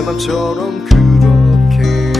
내 맘처럼 그렇게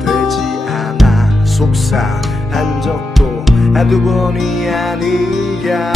되지 않아. 속상한 적도 한두 번이 아니야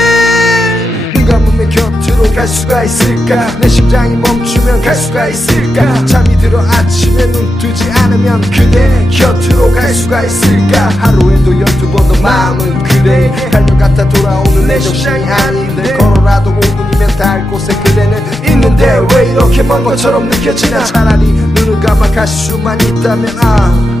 수가 있을까? 내 심장이 멈추면 갈 수가 있을까? 잠이 들어 아침에 눈 뜨지 않으면 그대 곁으로 갈 수가 있을까? 하루에도 열두 번 더 마음은 그래 달려갔다 돌아오는 내 정신이 아닌데. 걸어라도 5분이면 닿을 곳에 그대는 있는데. 왜 이렇게 먼 것처럼 느껴지나? 차라리 눈을 감아 갈 수만 있다면 아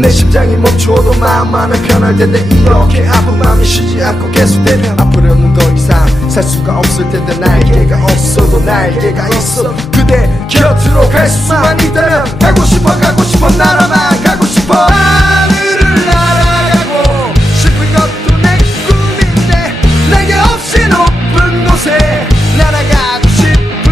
내 심장이 멈추어도 마음만은 편할 텐데 이렇게 아픈 마음이 쉬지 않고 계속되면 앞으로는 더 이상 살 수가 없을 텐데 날개가 없어도 날개가 있어 그대 곁으로 갈 수만 있다면 가고 싶어 가고 싶어 날아만 가고 싶어